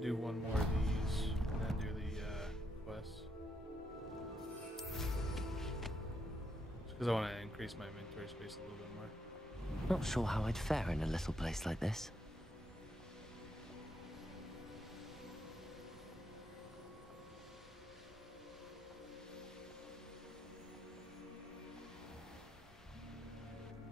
do one more of these and then do the uh, quest. Because I want to increase my inventory space a little bit more. Not sure how I'd fare in a little place like this.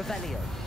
Revelio.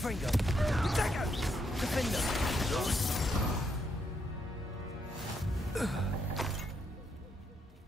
Confringo! Defender!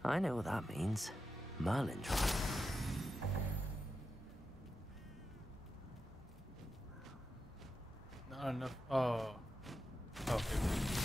I know what that means. Merlin trial. Not enough. Oh. Okay.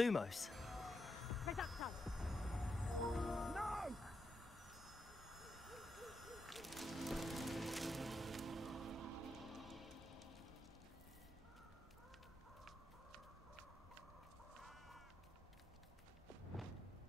Lumos.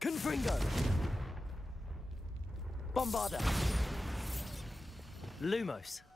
Confringo. Bombarda. Lumos.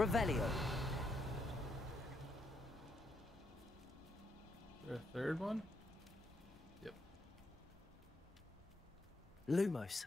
Revelio. A third one? Yep. Lumos.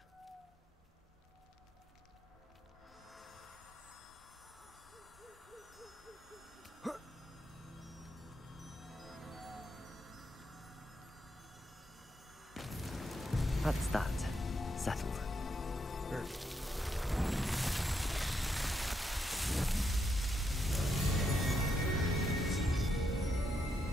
That's that.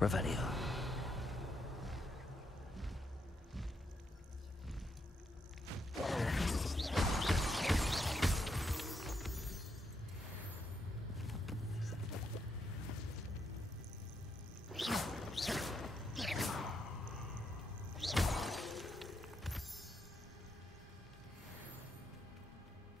Revelio.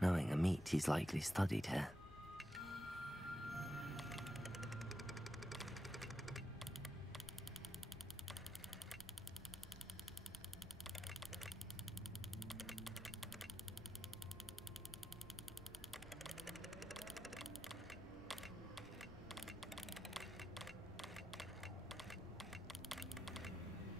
Knowing a meat he's likely studied here.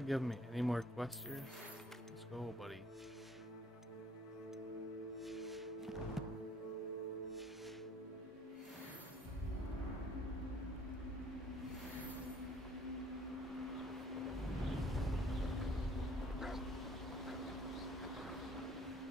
Give me any more quests here? Let's go, buddy.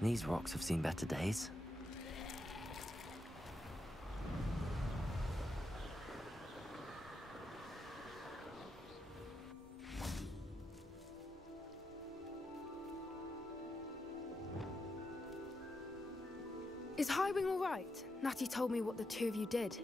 These rocks have seen better days. Natty told me what the two of you did.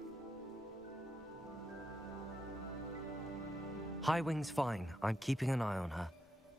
Highwing's fine. I'm keeping an eye on her.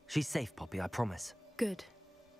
She's safe, Poppy, I promise. Good.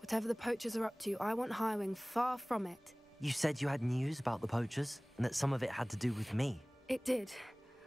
Whatever the poachers are up to, I want Highwing far from it. You said you had news about the poachers, and that some of it had to do with me. It did.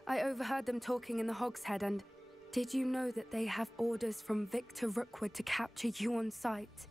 I overheard them talking in the Hogshead, and did you know that they have orders from Victor Rookwood to capture you on sight?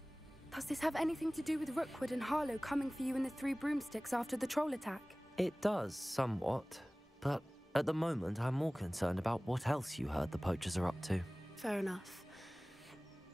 Does this have anything to do with Rookwood and Harlow coming for you in the Three Broomsticks after the troll attack? It does, somewhat. But at the moment, I'm more concerned about what else you heard the poachers are up to. Fair enough.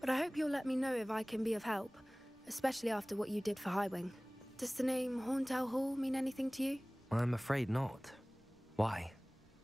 But I hope you'll let me know if I can be of help, especially after what you did for Highwing. Does the name Horntail Hall mean anything to you? I'm afraid not. Why?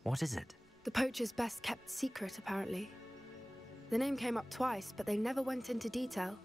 What is it? The poacher's best kept secret, apparently. The name came up twice, but they never went into detail.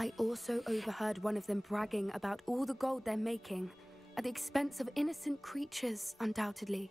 I also overheard one of them bragging about all the gold they're making, at the expense of innocent creatures, undoubtedly.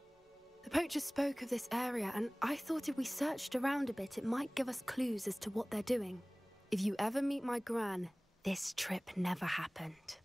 The poacher spoke of this area, and I thought if we searched around a bit, it might give us clues as to what they're doing. If you ever meet my gran, this trip never happened.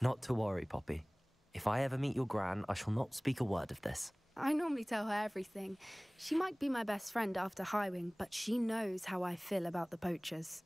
Not to worry, Poppy. If I ever meet your gran, I shall not speak a word of this. I normally tell her everything. She might be my best friend after Highwing, but she knows how I feel about the poachers.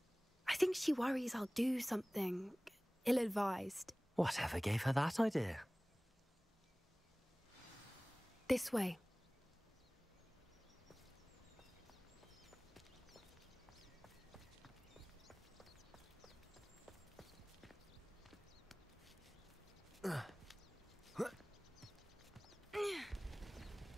I think she worries I'll do something ill advised. Whatever gave her that idea? This way.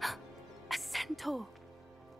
A centaur.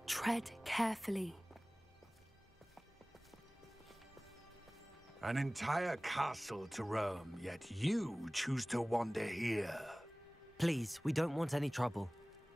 Tread carefully. An entire castle to roam, yet you choose to wander here. Please, we don't want any trouble.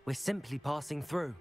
We're simply passing through.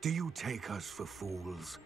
Do you take us for fools?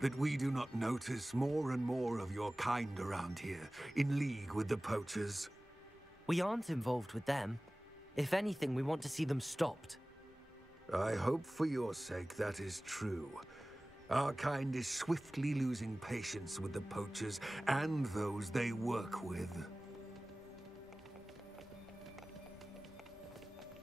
That we do not notice more and more of your kind around here, in league with the poachers? We aren't involved with them. If anything, we want to see them stopped. I hope for your sake that is true. Our kind is swiftly losing patience with the poachers and those they work with.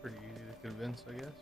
Pretty easy to convince, I guess.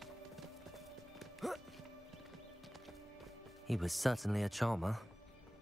He was certainly a charmer.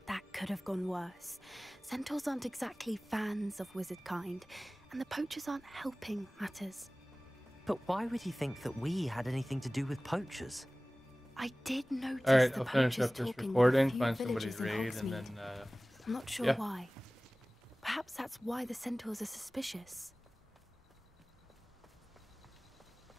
That could have gone worse. Centaurs aren't exactly fans of wizard kind, and the poachers aren't helping matters. But why would he think that we had anything to do with poachers? I did notice All right, the I'll finish poachers up this talking recording, with a few find somebody's raid, and then uh, I'm not sure yeah. why. Perhaps that's why the centaurs are suspicious.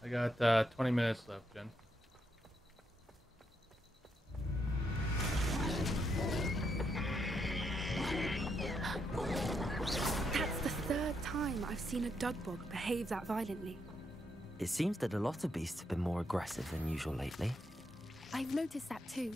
I got uh, 20 minutes left, Jen. That's the third time I've seen a dugbog behave that violently. It seems that a lot of beasts have been more aggressive than usual lately. I've noticed that too.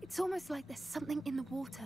It's almost like there's something in the water.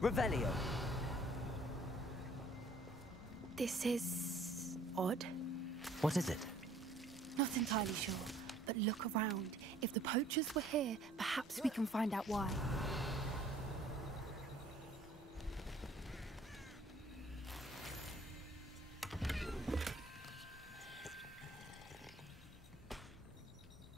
Revelio! This is odd. What is it? Not entirely sure, but look around. If the poachers were here, perhaps we can find out why.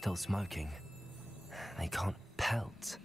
Still smoking. They can't pelt.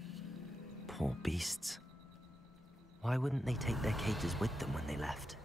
Poor beasts. Why wouldn't they take their cages with them when they left?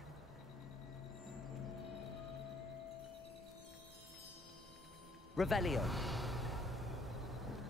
Revelio!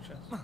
Chest.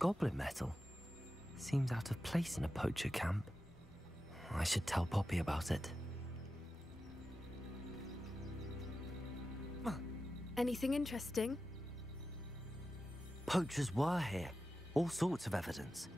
Goblin metal. Seems out of place in a poacher camp. I should tell Poppy about it. Anything interesting? Poachers were here. All sorts of evidence.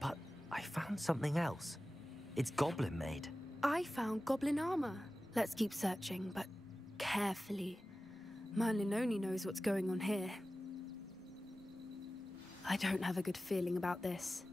But I found something else. It's goblin made. I found goblin armor. Let's keep searching, but carefully. Merlin only knows what's going on here. I don't have a good feeling about this.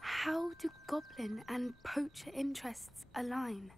How do goblin and poacher interests align?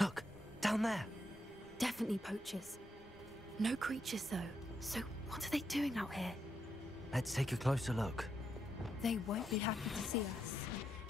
Look, down there. Definitely poachers. No creatures, though. So, what are they doing out here? Let's take a closer look. They won't be happy to see us.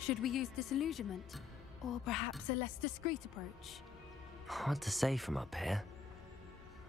Should we use disillusionment? Or perhaps a less discreet approach? Hard to say from up here.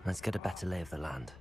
Let's get a better lay of the land.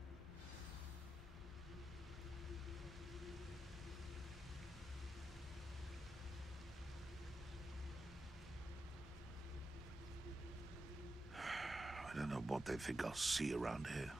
I don't know what they think I'll see around here.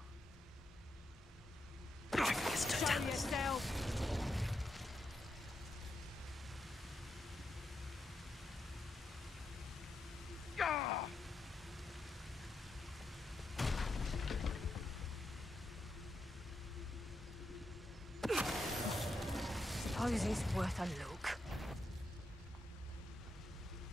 Show yourself. Suppose he's worth a look.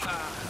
Merlin,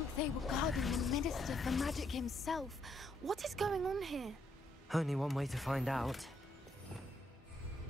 think they were guarding the Minister for Magic himself. What is going on here? Only one way to find out.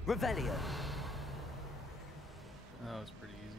Revelio. That was pretty easy.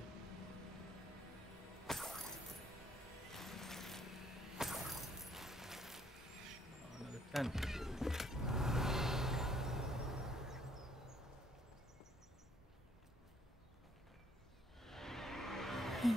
Oh, another 10.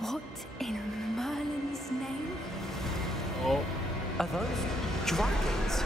What in Merlin's name? Oh, Are those dragons?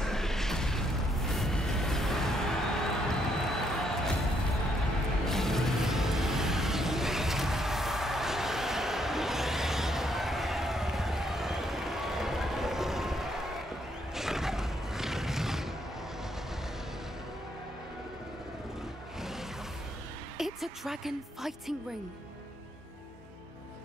It's a dragon fighting ring.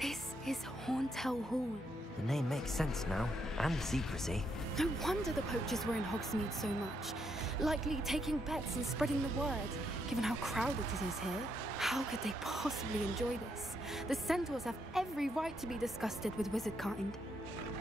This is Horntail Hall. The name makes sense now, and the secrecy. No wonder the poachers were in Hogsmeade so much. Likely taking bets and spreading the word, given how crowded it is here. How could they possibly enjoy this? The centaurs have every right to be disgusted with wizard kind.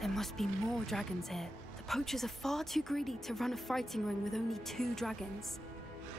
There must be more dragons here. The poachers are far too greedy to run a fighting ring with only two dragons.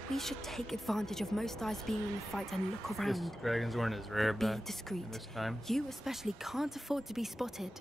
We should take advantage of most eyes being in the fight and look this around. dragons weren't as rare Be discreet. this time. You especially can't afford to be spotted.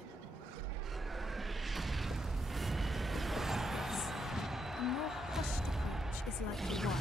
Is like the one.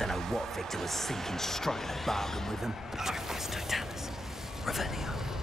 Don't know what Victor was thinking, striking a bargain with him. Petrificus Totalus. Revelio.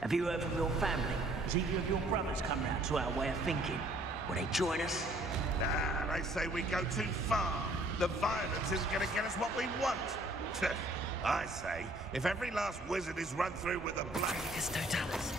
Have you heard from your family? Has either of your brothers come round to our way of thinking? Will they join us? Nah, they say we go too far. The violence isn't gonna get us what we want. I say, if every last wizard is run through with a black... Petrificus Totalus.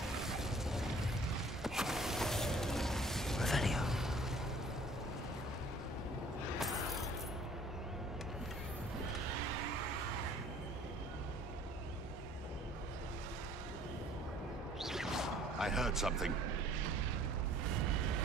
I heard something.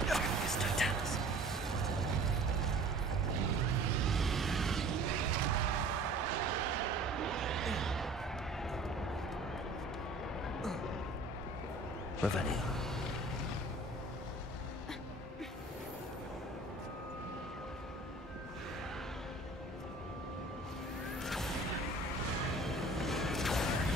Petrificus Totalus. Revelio.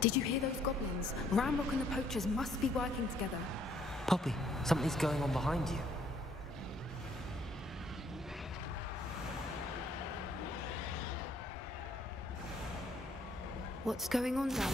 Did you hear those goblins? Ranrok and the poachers must be working together. Poppy, something's going on behind you. What's going on down there?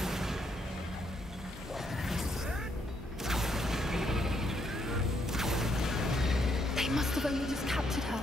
They must have only just captured her.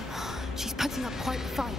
She's putting up quite a fight.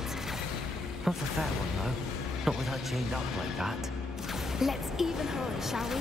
Not a fair one, though. Not with her chained up like that. Let's even her on, shall we?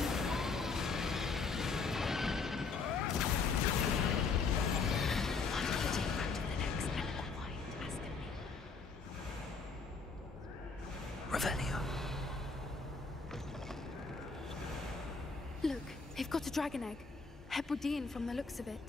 Revelio. Look, they've got a dragon egg. Hebridean from the looks of it.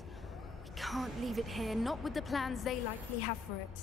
We can't leave it here, not with the plans they likely have for it.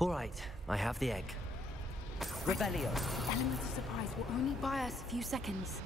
All right, I have the egg. Revelio. Element of surprise will only buy us a few seconds.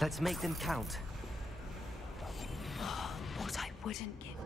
Let's make them count. What I wouldn't give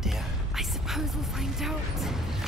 idea. I suppose we'll find out.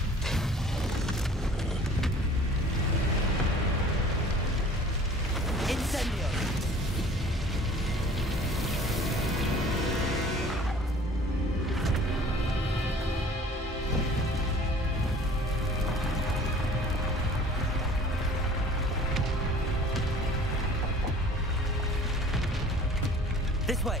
This way.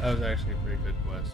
That was actually a pretty good quest.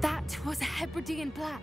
That was a Hebridean black.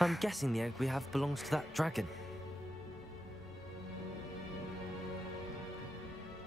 I'm guessing the egg we have belongs to that dragon.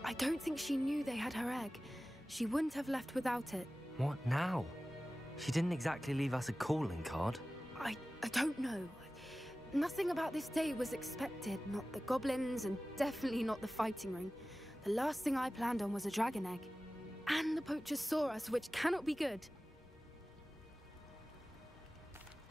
I don't think she knew they had her egg. She wouldn't have left without it. What now? She didn't exactly leave us a calling card. I, I don't know. Nothing about this day was expected. Not the goblins, and definitely not the fighting ring. The last thing I planned on was a dragon egg. And the poachers saw us, which cannot be good.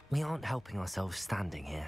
We aren't helping ourselves standing here.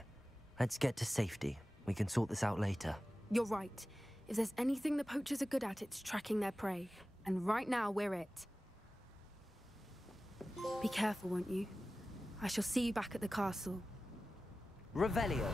Let's get to safety. We can sort this out later. You're right. If there's anything the poachers are good at, it's tracking their prey. And right now, we're it. Be careful, won't you? I shall see you back at the castle. Revelio.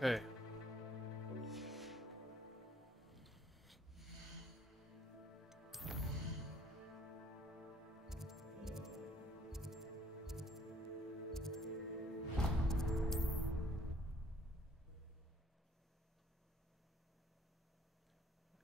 Okay.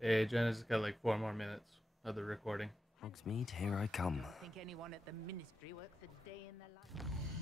Hey, Jenna's got like four more minutes of the recording. Hogsmeade, here I come. think anyone at the ministry works a day in their life.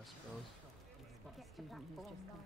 That's one of the last spells.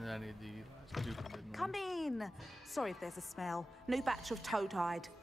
And I need the last two forbidden Come in. Sorry if there's a smell. New batch of toad-hide. I'll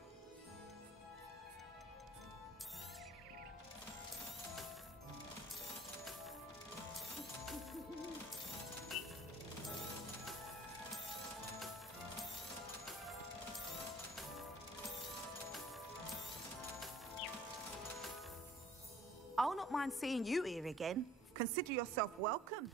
mind seeing you here again. Consider yourself welcome.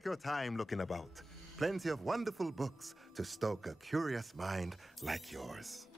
Take your time looking about. Plenty of wonderful books to stoke a curious mind like yours.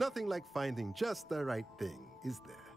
Nothing like finding just the right thing, is there?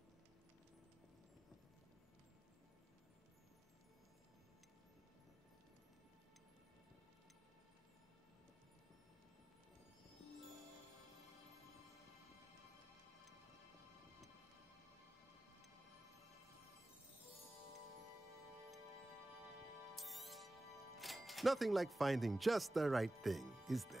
Nothing like finding just the right thing, is there?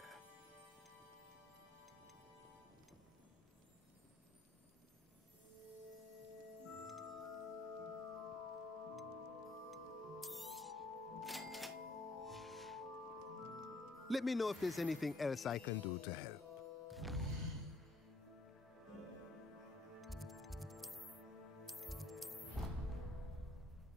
Let me know if there's anything else I can do to help.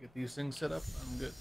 Get these things set up. I'm good.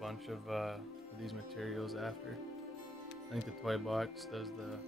Bunch of uh, these materials after. I think the toy box does the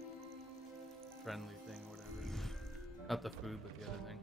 friendly thing or whatever. Not the food, but the other thing.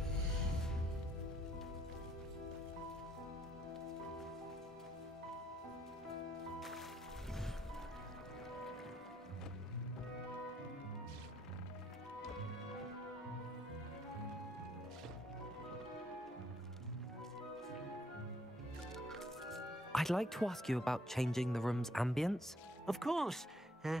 I'd like to ask you about changing the room's ambience. Of course. Uh,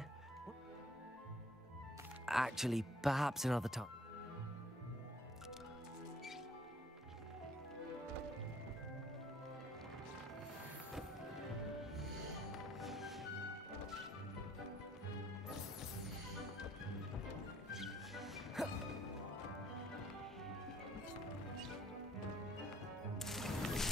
Actually, perhaps another time.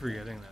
Forgetting that.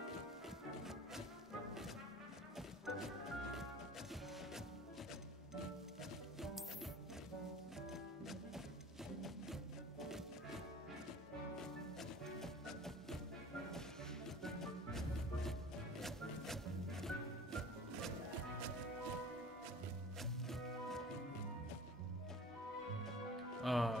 Uh,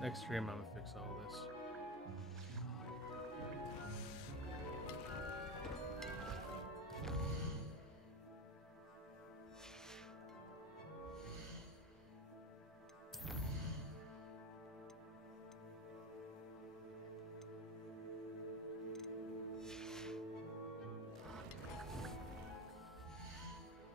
next stream I'm gonna fix all this.